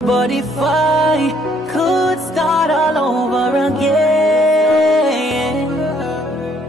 But if I could start all over again,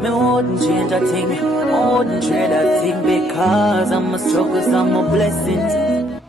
me wouldn't change a thing, wouldn't trade a thing because I'm a struggle, I'm a blessing.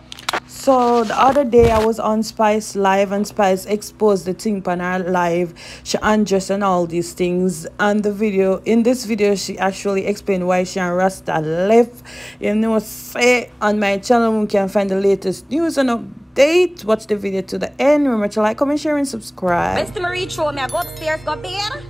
So the other day I was on Spice Live and Spice exposed the thing on her live. She undressed and all these things. And the video in this video she actually explained why she and Rasta left. You know say on my channel you can find the latest news and update. Watch the video to the end. Remember to like, comment, share, and subscribe. Mr. Marie throw me I go upstairs, go beer.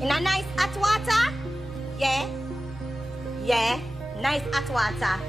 In a nice hot water. Yeah. Yeah. Nice hot water.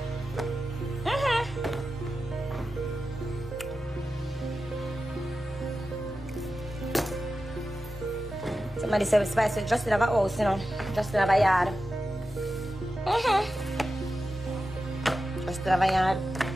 Mm-hmm. Somebody said spice with just have a house, you know. Just have a yard. Mm-hmm. Just have a yard.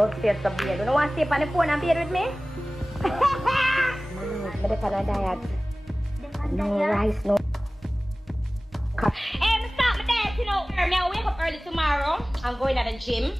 Go upstairs to bed. You don't want to stay on the phone and bed with me? But if I diet. No rice, no. Hey, I'm start my diet, you know. I'll wake up early tomorrow. I'm going to the gym.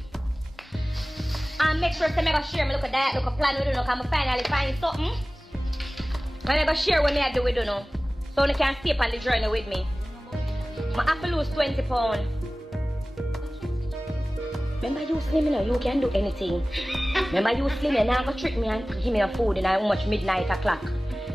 And make sure to make share me look at that, look at plan with you know, because I finally find something. And I share what me I do with you know. So you can stay on the journey with me. I have to lose 20 pounds. Slim, you know, you can do anything. Remember you slim, you never trick me and give me a food in how much midnight o'clock.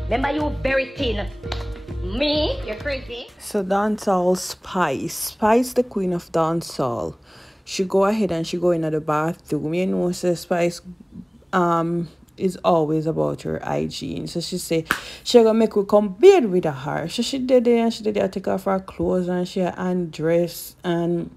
Remember you very thin. Me, you're crazy. So dancehall Spice. Spice the queen of dancehall she go ahead and she go into the bathroom. You know, so Spice um is always about her hygiene. So she say she gonna make we come bed with her. So she did it and she did it. I take off her clothes and she undress and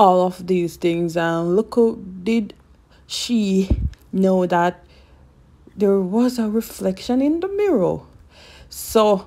all of these things. And look how did she know that there was a reflection in the mirror. So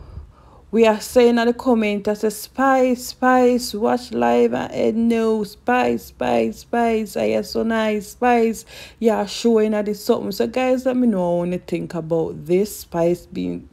we are saying at the comment that says spice spice watch live and no spice spice spice i am so nice spice yeah showing at this something so guys let me know what you think about this spice being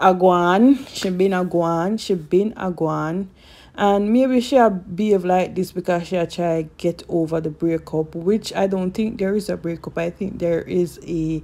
a guan she been a guan she been a guan and maybe she'll behave like this because she try get over the breakup which i don't think there is a breakup i think there is a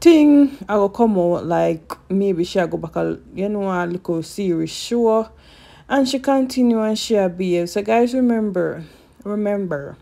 thing I will come out like maybe she'll go back a you know a little series show and she continue and she'll behave. So guys remember remember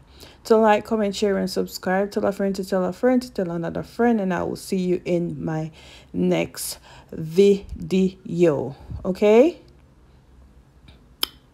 to like, comment, share, and subscribe. Tell a friend to tell a friend to tell another friend, and I will see you in my next video. Okay?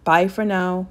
Bye for now.